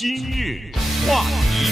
今日话题，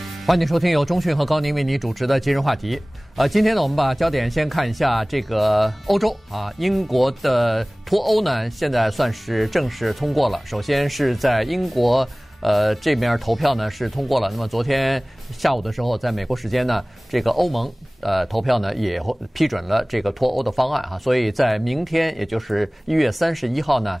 欢迎收听由中讯和高宁为你主持的今日话题。呃，今天呢，我们把焦点先看一下这个欧洲啊，英国的脱欧呢，现在算是正式通过了。首先是在英国。呃，这边投票呢是通过了。那么昨天下午的时候，在美国时间呢，这个欧盟呃投票呢也批准了这个脱欧的方案哈。所以在明天，也就是一月三十一号呢，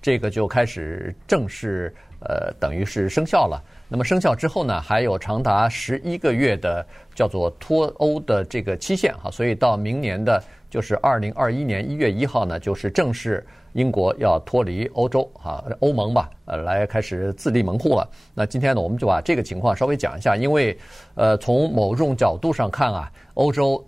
这个就开始正式呃等于是生效了。那么生效之后呢，还有长达十一个月的叫做脱欧的这个期限哈。所以到明年的就是二零二一年一月一号呢，就是正式。英国要脱离欧洲啊，欧盟吧，呃，来开始自立门户了。那今天呢，我们就把这个情况稍微讲一下，因为，呃，从某种角度上看啊，欧洲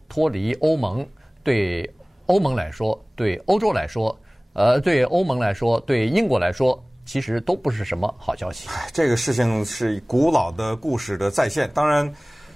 脱离欧盟对欧盟来说，对欧洲来说，呃，对欧盟来说，对英国来说，其实都不是什么好消息。这个事情是古老的故事的再现，当然，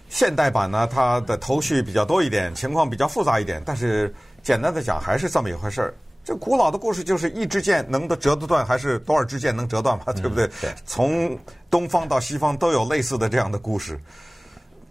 现代版呢，它的头绪比较多一点，情况比较复杂一点，但是简单的讲，还是这么一回事儿。这古老的故事就是一支箭能得折得断，还是多少支箭能折断嘛？对不对？对。从东方到西方都有类似的这样的故事。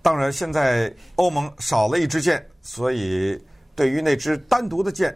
当然，现在欧盟少了一支箭，所以对于那支单独的箭，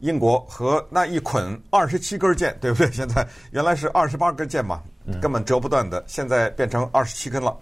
英国和那一捆二十七根箭，对不对？现在原来是二十八根箭嘛，根本折不断的，现在变成二十七根了。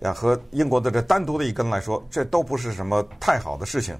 呀，和英国的这单独的一根来说，这都不是什么太好的事情。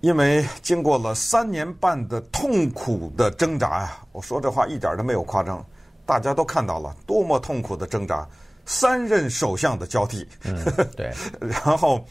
因为经过了三年半的痛苦的挣扎呀，我说这话一点都没有夸张，大家都看到了多么痛苦的挣扎，三任首相的交替，嗯、对，然后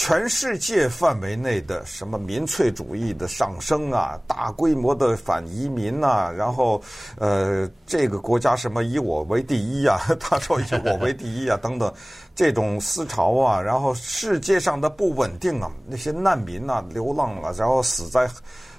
全世界范围内的什么民粹主义的上升啊，大规模的反移民呐，然后呃，这个国家什么以我为第一啊，他说以我为第一啊，等等。这种思潮啊，然后世界上的不稳定啊，那些难民啊、流浪啊，然后死在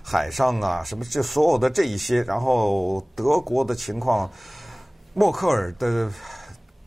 海上啊，什么这所有的这一些，然后德国的情况，默克尔的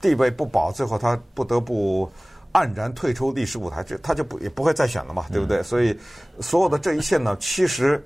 地位不保，最后他不得不黯然退出历史舞台，就他就不也不会再选了嘛，对不对？嗯、所以所有的这一切呢，其实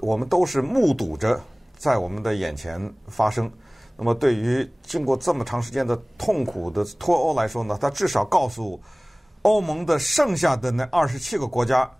我们都是目睹着在我们的眼前发生。那么，对于经过这么长时间的痛苦的脱欧来说呢，它至少告诉欧盟的剩下的那二十七个国家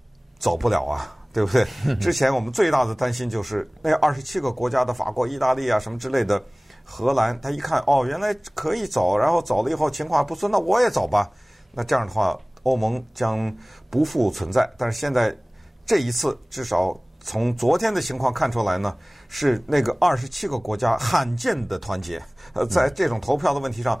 走不了啊，对不对？之前我们最大的担心就是那二十七个国家的法国、意大利啊什么之类的，荷兰，他一看哦，原来可以走，然后走了以后情况不错，那我也走吧。那这样的话，欧盟将不复存在。但是现在这一次，至少从昨天的情况看出来呢。是那个二十七个国家罕见的团结，呃，在这种投票的问题上，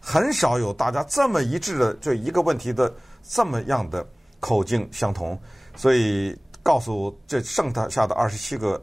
很少有大家这么一致的，就一个问题的这么样的口径相同，所以告诉这剩下的二十七个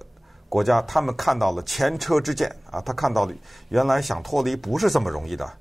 国家，他们看到了前车之鉴啊，他看到了原来想脱离不是这么容易的，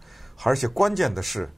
而且关键的是。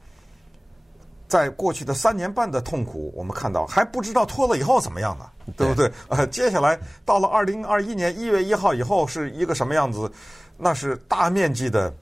在过去的三年半的痛苦，我们看到还不知道脱了以后怎么样呢，对不对？呃，接下来到了二零二一年一月一号以后是一个什么样子？那是大面积的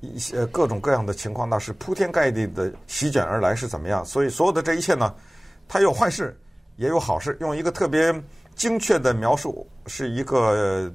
一些各种各样的情况，那是铺天盖地的席卷而来，是怎么样？所以所有的这一切呢，它有坏事，也有好事。用一个特别精确的描述，是一个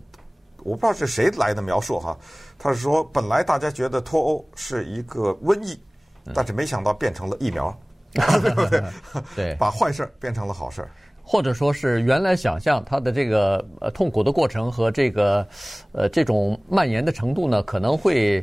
我不知道是谁来的描述哈，他是说本来大家觉得脱欧是一个瘟疫。但是没想到变成了疫苗，对 不对？对，把坏事变成了好事，或者说是原来想象它的这个呃痛苦的过程和这个呃这种蔓延的程度呢，可能会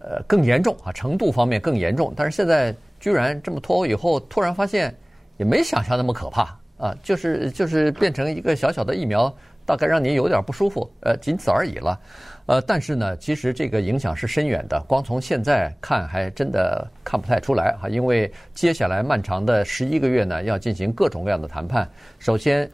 呃更严重啊，程度方面更严重。但是现在居然这么脱欧以后，突然发现也没想象那么可怕啊，就是就是变成一个小小的疫苗，大概让你有点不舒服，呃，仅此而已了。呃，但是呢，其实这个影响是深远的。光从现在看，还真的看不太出来哈。因为接下来漫长的十一个月呢，要进行各种各样的谈判。首先，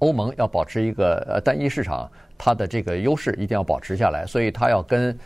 欧盟要保持一个呃单一市场，它的这个优势一定要保持下来，所以它要跟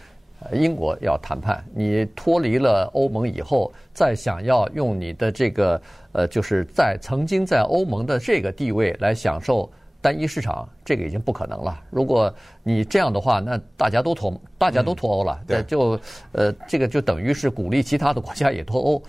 英国要谈判。你脱离了欧盟以后，再想要用你的这个呃，就是在曾经在欧盟的这个地位来享受。单一市场这个已经不可能了。如果你这样的话，那大家都脱，大家都脱欧了，嗯、对，就呃，这个就等于是鼓励其他的国家也脱欧。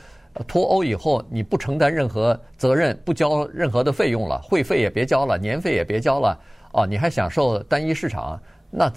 脱欧以后，你不承担任何责任，不交任何的费用了，会费也别交了，年费也别交了，哦，你还享受单一市场，那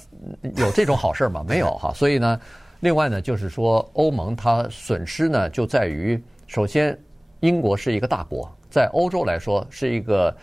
有这种好事吗？没有哈。所以呢，另外呢，就是说欧盟它损失呢就在于，首先英国是一个大国，在欧洲来说是一个。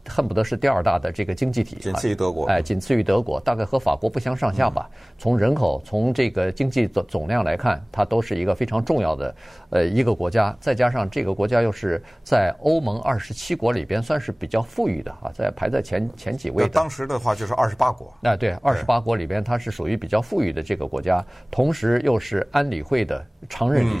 恨不得是第二大的这个经济体，仅次于德国，哎，仅次于德国，大概和法国不相上下吧。从人口、从这个经济总总量来看，它都是一个非常重要的呃一个国家。再加上这个国家又是在欧盟二十七国里边算是比较富裕的啊，在排在前前几位的。当时的话就是二十八国。哎，对，二十八国里边它是属于比较富裕的这个国家，同时又是安理会的常任理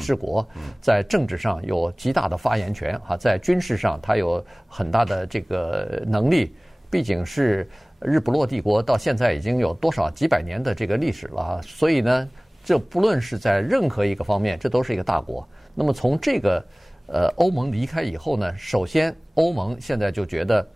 事国，在政治上有极大的发言权哈，在军事上它有很大的这个。能力毕竟是日不落帝国，到现在已经有多少几百年的这个历史了啊！所以呢，这不论是在任何一个方面，这都是一个大国。那么从这个呃欧盟离开以后呢，首先欧盟现在就觉得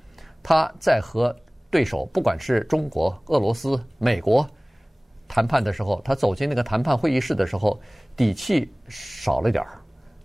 他在和对手，不管是中国、俄罗斯、美国谈判的时候，他走进那个谈判会议室的时候，底气少了点儿，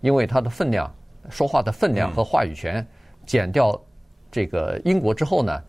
因为他的分量、说话的分量和话语权减掉。这个英国之后呢，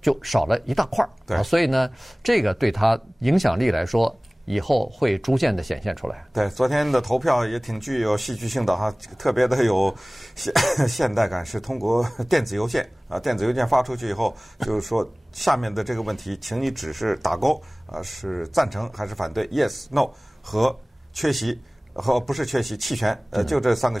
就少了一大块儿，对，所以呢，这个对他影响力来说，以后会逐渐的显现出来。对，昨天的投票也挺具有戏剧性的哈，特别的有现 现代感，是通过 电子邮件啊，电子邮件发出去以后，就是说下面的这个问题，请你只是打勾啊，是赞成还是反对？Yes、No 和缺席和不是缺席弃权，呃，就这三个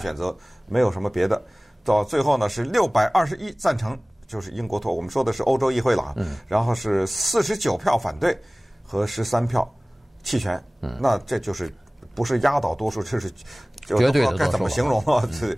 选择，没有什么别的。到最后呢，是六百二十一赞成，就是英国脱。我们说的是欧洲议会了啊。嗯。然后是四十九票反对和十三票弃权。嗯。那这就是不是压倒多数，这是就不知道该怎么形容啊。这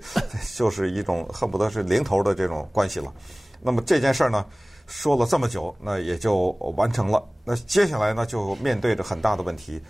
就是一种恨不得是零头的这种关系了。那么这件事儿呢，说了这么久，那也就完成了。那接下来呢，就面对着很大的问题。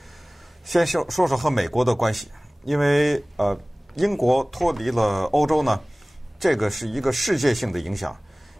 先说说说和美国的关系，因为呃，英国脱离了欧洲呢。这个是一个世界性的影响，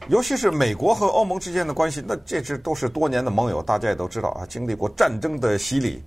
尤其是美国和欧盟之间的关系，那这是都是多年的盟友，大家也都知道啊，经历过战争的洗礼。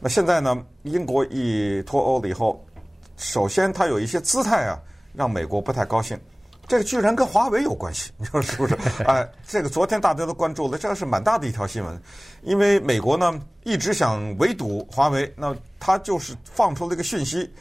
那现在呢，英国一脱欧了以后，首先它有一些姿态啊，让美国不太高兴。这个居然跟华为有关系，你说是不是？哎，这个昨天大家都关注了，这个是蛮大的一条新闻，因为美国呢一直想围堵华为，那他就是放出了一个讯息。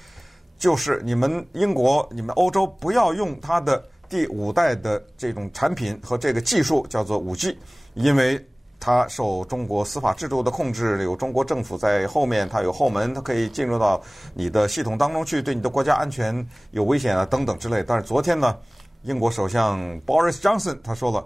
就是你们英国、你们欧洲不要用它的第五代的这种产品和这个技术，叫做五 G，因为它受中国司法制度的控制，有中国政府在后面，它有后门，它可以进入到你的系统当中去，对你的国家安全有危险啊等等之类。但是昨天呢，英国首相 Boris Johnson 他说了，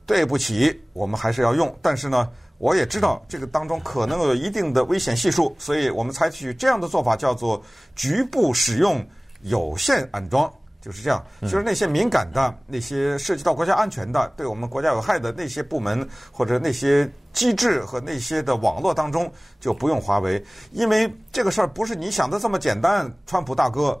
对不起，我们还是要用，但是呢。我也知道这个当中可能有一定的危险系数，所以我们采取这样的做法，叫做局部使用有限安装，就是这样。就是那些敏感的、那些涉及到国家安全的、对我们国家有害的那些部门或者那些机制和那些的网络当中，就不用华为，因为这个事儿不是你想的这么简单。川普大哥，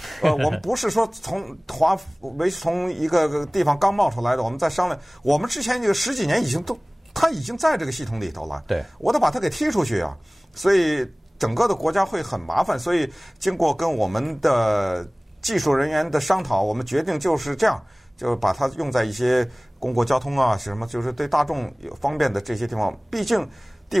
呃，我们不是说从华为从一个地方刚冒出来的，我们在商量，我们之前这个十几年已经都。他已经在这个系统里头了，对，我得把他给踢出去啊，所以整个的国家会很麻烦。所以经过跟我们的技术人员的商讨，我们决定就是这样，就把它用在一些公共交通啊，什么就是对大众有方便的这些地方。毕竟第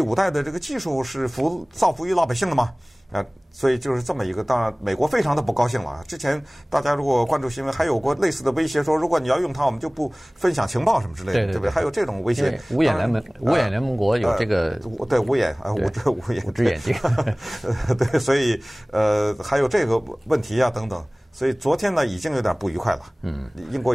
五代的这个技术是服造福于老百姓的嘛。啊，所以就是这么一个，当然美国非常的不高兴了啊。之前大家如果关注新闻，还有过类似的威胁，说如果你要用它，我们就不分享情报什么之类的，对，对，对，对不对？还有这种威胁。五眼联盟，五眼联盟国有这个，呃、对五眼啊，五只五眼，五只眼睛。对，所以呃，还有这个问题啊等等。所以昨天呢，已经有点不愉快了。嗯，英国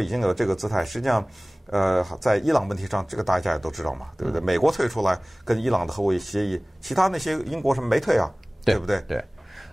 已经有这个姿态。实际上，呃，在伊朗问题上，这个大家也都知道嘛，对不对？嗯、美国退出来跟伊朗的核武协议，其他那些英国什么没退啊？对不对？对，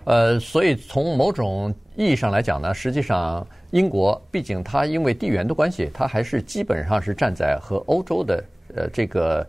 呃，所以从某种意义上来讲呢，实际上英国毕竟它因为地缘的关系，它还是基本上是站在和欧洲的呃这个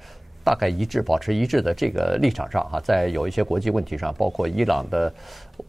大概一致、保持一致的这个立场上哈。在有一些国际问题上，包括伊朗的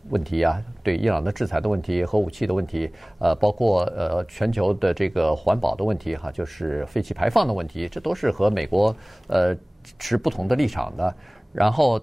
问题啊，对伊朗的制裁的问题、核武器的问题，呃，包括呃全球的这个环保的问题哈，就是废气排放的问题，这都是和美国呃持不同的立场的。然后。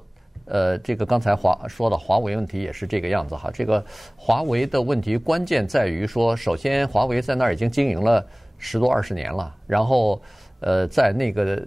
呃，这个刚才华说的华为问题也是这个样子哈。这个华为的问题关键在于说，首先华为在那儿已经经营了十多二十年了，然后呃，在那个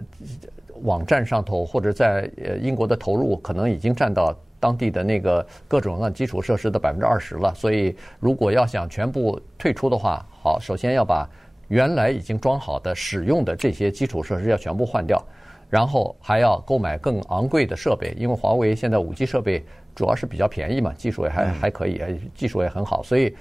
网站上头或者在呃英国的投入，可能已经占到当地的那个各种各样基础设施的百分之二十了。所以，如果要想全部退出的话，好，首先要把原来已经装好的使用的这些基础设施要全部换掉，然后还要购买更昂贵的设备，因为华为现在五 G 设备主要是比较便宜嘛，技术也还还可以，技术也很好，所以。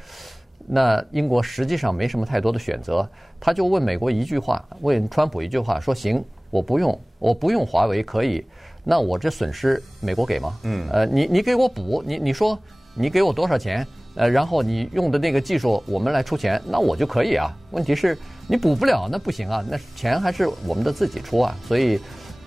那英国实际上没什么太多的选择，他就问美国一句话，问川普一句话，说行，我不用，我不用华为可以，那我这损失美国给吗？嗯，呃，你你给我补，你你说你给我多少钱？呃，然后你用的那个技术我们来出钱，那我就可以啊。问题是你补不了，那不行啊，那钱还是我们的自己出啊。所以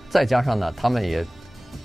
再加上呢，他们也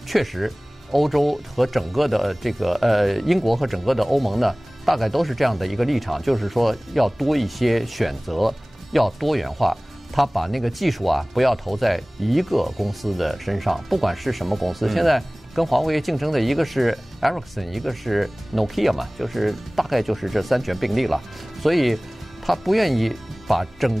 确实，欧洲和整个的这个呃英国和整个的欧盟呢。大概都是这样的一个立场，就是说要多一些选择，要多元化。他把那个技术啊，不要投在一个公司的身上，不管是什么公司。现在跟华为竞争的一个是 Ericsson，一个是 Nokia 嘛，就是大概就是这三权并立了。所以他不愿意把整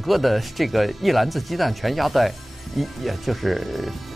个的这个一篮子鸡蛋全压在一，也就是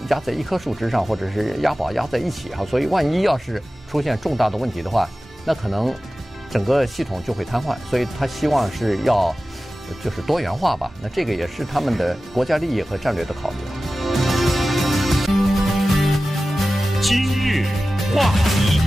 压在一棵树枝上，或者是压宝压在一起啊。所以万一要是出现重大的问题的话，那可能。整个系统就会瘫痪，所以他希望是要就是多元化吧。那这个也是他们的国家利益和战略的考虑。今日话题，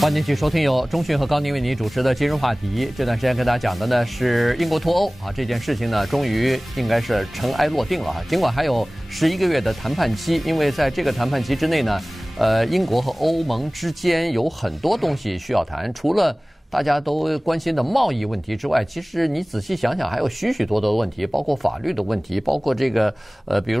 欢迎继续收听由中讯和高宁为您主持的今日话题。这段时间跟大家讲的呢是英国脱欧啊，这件事情呢终于应该是尘埃落定了啊。尽管还有十一个月的谈判期，因为在这个谈判期之内呢。呃，英国和欧盟之间有很多东西需要谈，除了大家都关心的贸易问题之外，其实你仔细想想，还有许许多多的问题，包括法律的问题，包括这个呃，比如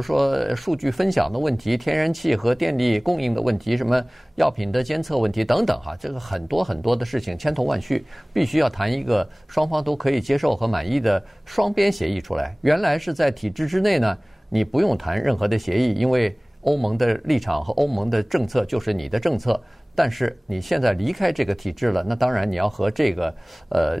说数据分享的问题、天然气和电力供应的问题、什么药品的监测问题等等哈，这个很多很多的事情千头万绪，必须要谈一个双方都可以接受和满意的双边协议出来。原来是在体制之内呢，你不用谈任何的协议，因为。欧盟的立场和欧盟的政策就是你的政策，但是你现在离开这个体制了，那当然你要和这个呃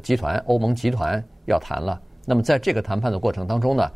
集团欧盟集团要谈了。那么在这个谈判的过程当中呢，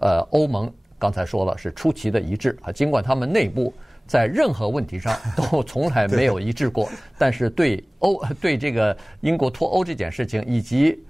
呃，欧盟刚才说了是出奇的一致啊，尽管他们内部在任何问题上都从来没有一致过，但是对欧对这个英国脱欧这件事情以及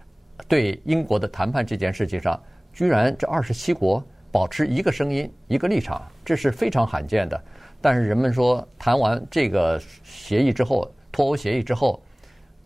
对英国的谈判这件事情上，居然这二十七国。保持一个声音、一个立场，这是非常罕见的。但是人们说，谈完这个协议之后，脱欧协议之后，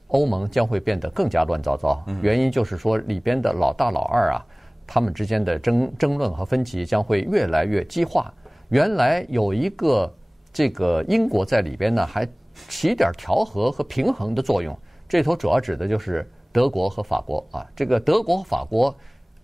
欧盟将会变得更加乱糟糟。原因就是说，里边的老大老二啊，他们之间的争争论和分歧将会越来越激化。原来有一个这个英国在里边呢，还起点调和和平衡的作用。这头主要指的就是德国和法国啊。这个德国和法国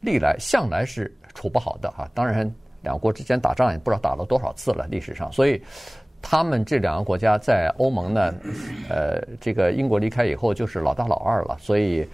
历来向来是。处不好的啊，当然两国之间打仗也不知道打了多少次了，历史上，所以他们这两个国家在欧盟呢，呃，这个英国离开以后就是老大老二了，所以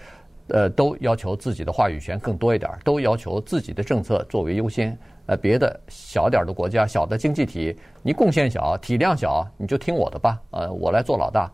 呃都要求自己的话语权更多一点，都要求自己的政策作为优先。呃，别的小点的国家、小的经济体，你贡献小、体量小，你就听我的吧，呃，我来做老大。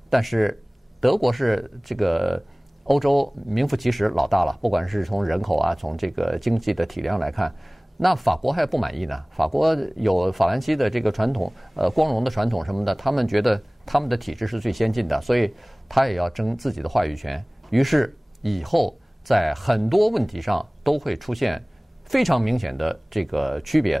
但是德国是这个。欧洲名副其实老大了，不管是从人口啊，从这个经济的体量来看，那法国还不满意呢。法国有法兰西的这个传统，呃，光荣的传统什么的，他们觉得他们的体制是最先进的，所以他也要争自己的话语权。于是以后在很多问题上都会出现非常明显的这个区别。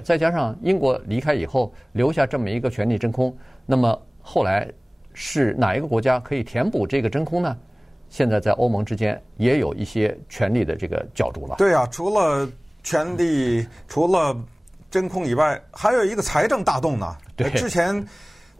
再加上英国离开以后留下这么一个权力真空，那么后来是哪一个国家可以填补这个真空呢？现在在欧盟之间也有一些权力的这个角逐了。对啊，除了权力，除了真空以外，还有一个财政大动呢。对，之前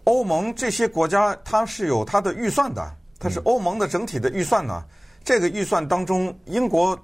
欧盟这些国家它是有它的预算的，它是欧盟的整体的预算呢。嗯、这个预算当中，英国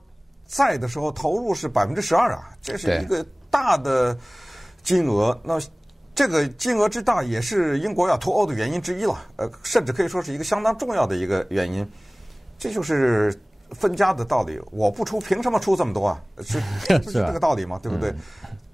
在的时候投入是百分之十二啊，这是一个大的金额。那这个金额之大，也是英国要脱欧的原因之一了。呃，甚至可以说是一个相当重要的一个原因。这就是分家的道理，我不出，凭什么出这么多啊？是是这个道理吗？对不对？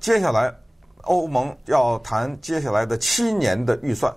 接下来欧盟要谈接下来的七年的预算，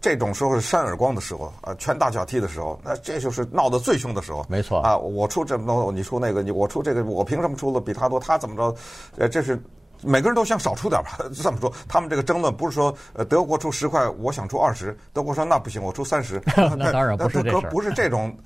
这种时候是扇耳光的时候啊，拳打脚踢的时候，那这就是闹得最凶的时候。没错啊，我出这么多，你出那个，你我出这个，我凭什么出的比他多？他怎么着？呃，这是每个人都想少出点吧。这么说，他们这个争论不是说呃德国出十块，我想出二十，德国说那不行，我出三十。那当然不是这不是这种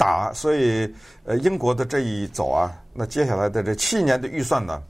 打，所以呃英国的这一走啊，那接下来的这七年的预算呢，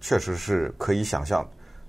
确实是可以想象。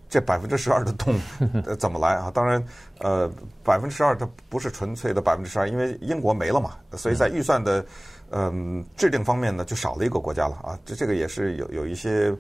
这百分之十二的洞 怎么来啊？当然，呃，百分之十二它不是纯粹的百分之十二，因为英国没了嘛，所以在预算的嗯、呃、制定方面呢，就少了一个国家了啊。这这个也是有有一些，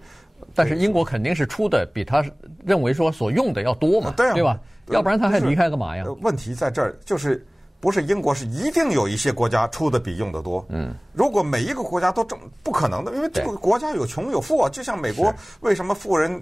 但是英国肯定是出的比他认为说所用的要多嘛，对啊，对吧？要不然他还离开干嘛呀？问题在这儿就是。不是英国，是一定有一些国家出的比用的多。嗯，如果每一个国家都这么不可能的，因为这个国家有穷有富啊，就像美国为什么富人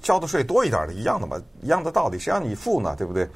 交的税多一点的一样的嘛，一样的道理，谁让你富呢？对不对？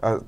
呃，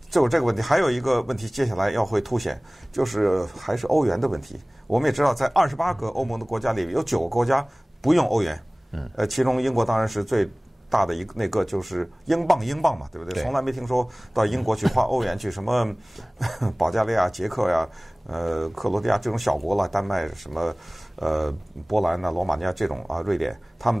就有这个问题。还有一个问题，接下来要会凸显，就是还是欧元的问题。我们也知道，在二十八个欧盟的国家里，有九个国家不用欧元。嗯，呃，其中英国当然是最。大的一个那个就是英镑，英镑嘛，对不对？对，从来没听说到英国去花欧元去什么 保加利亚、捷克呀、呃克罗地亚这种小国了，丹麦什么呃波兰呐、罗马尼亚这种啊，瑞典，他们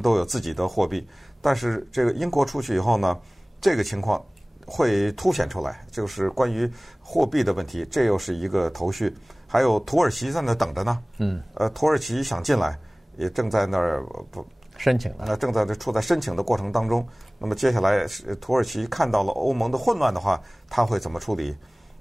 都有自己的货币。但是这个英国出去以后呢，这个情况会凸显出来，就是关于货币的问题，这又是一个头绪。还有土耳其在那等着呢，嗯，呃，土耳其想进来，也正在那儿不。申请了，那正在这处在申请的过程当中。那么接下来，土耳其看到了欧盟的混乱的话，他会怎么处理？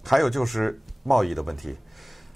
还有就是贸易的问题。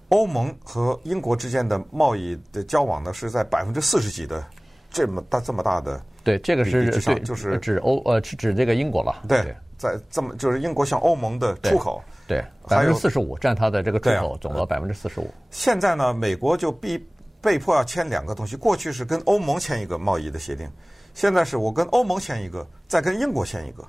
欧盟和英国之间的贸易的交往呢，是在百分之四十几的这么大这么大的。对，这个是对，就是指欧呃，指这个英国了。对，在这么就是英国向欧盟的出口，对，百分之四十五占它的这个出口总额百分之四十五。现在呢，美国就必。被迫要签两个东西，过去是跟欧盟签一个贸易的协定，现在是我跟欧盟签一个，再跟英国签一个。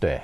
对，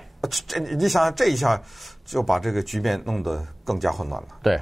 这你想想，这一下就把这个局面弄得更加混乱了。对，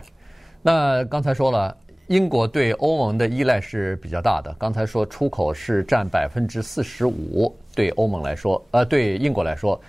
那刚才说了，英国对欧盟的依赖是比较大的。刚才说出口是占百分之四十五，对欧盟来说，呃，对英国来说，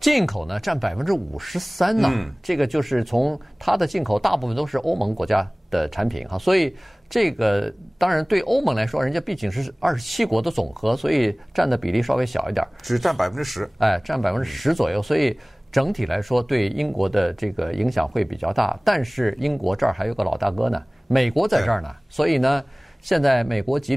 进口呢占百分之五十三呢。嗯，这个就是从它的进口大部分都是欧盟国家的产品哈，所以。这个当然对欧盟来说，人家毕竟是二十七国的总和，所以占的比例稍微小一点，只占百分之十，哎，占百分之十左右。所以整体来说，对英国的这个影响会比较大。但是英国这儿还有个老大哥呢，美国在这儿呢，所以呢，现在美国极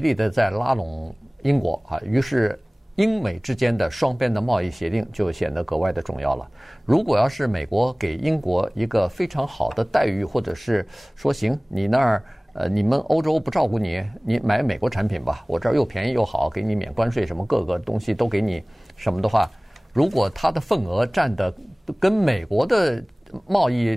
力的在拉拢英国啊，于是英美之间的双边的贸易协定就显得格外的重要了。如果要是美国给英国一个非常好的待遇，或者是说行，你那儿。呃，你们欧洲不照顾你，你买美国产品吧，我这儿又便宜又好，给你免关税，什么各个东西都给你，什么的话，如果它的份额占的跟美国的贸易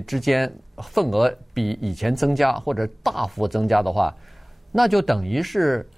之间份额比以前增加或者大幅增加的话，那就等于是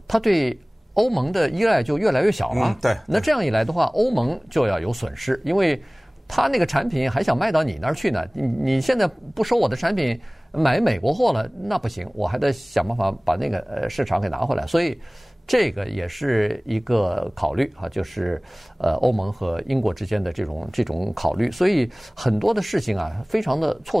它对欧盟的依赖就越来越小了。嗯，对。那这样一来的话，欧盟就要有损失，因为它那个产品还想卖到你那儿去呢。你你现在不收我的产品。买美国货了，那不行，我还得想办法把那个呃市场给拿回来。所以，这个也是一个考虑啊，就是呃欧盟和英国之间的这种这种考虑。所以很多的事情啊，非常的错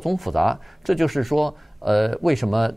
综复杂。这就是说，呃，为什么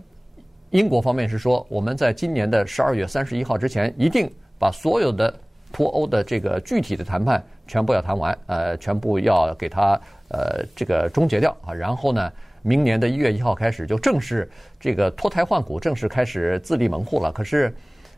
英国方面是说我们在今年的十二月三十一号之前，一定把所有的脱欧的这个具体的谈判全部要谈完，呃，全部要给它呃这个终结掉啊，然后呢，明年的一月一号开始，就正式这个脱胎换骨，正式开始自立门户了。可是，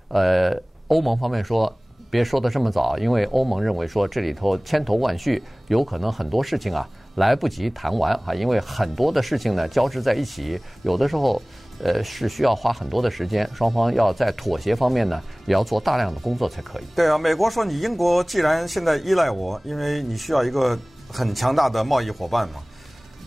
呃，欧盟方面说别说的这么早，因为欧盟认为说这里头千头万绪，有可能很多事情啊来不及谈完啊，因为很多的事情呢交织在一起，有的时候呃是需要花很多的时间，双方要在妥协方面呢也要做大量的工作才可以。对啊，美国说你英国既然现在依赖我，因为你需要一个很强大的贸易伙伴嘛。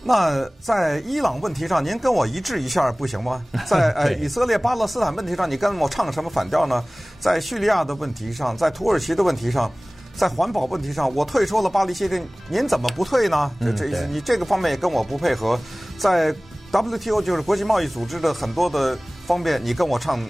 那在伊朗问题上，您跟我一致一下不行吗？在呃以色列、巴勒斯坦问题上，你跟我唱什么反调呢？在叙利亚的问题上，在土耳其的问题上，在环保问题上，我退出了巴黎协定，您怎么不退呢？这这你这个方面也跟我不配合。在 WTO 就是国际贸易组织的很多的方面，你跟我唱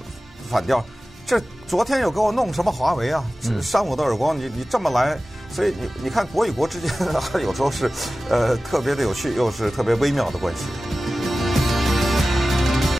反调。这昨天又给我弄什么华为啊？扇我的耳光，你你这么来。所以你你看国与国之间，有时候是，呃，特别的有趣，又是特别微妙的关系。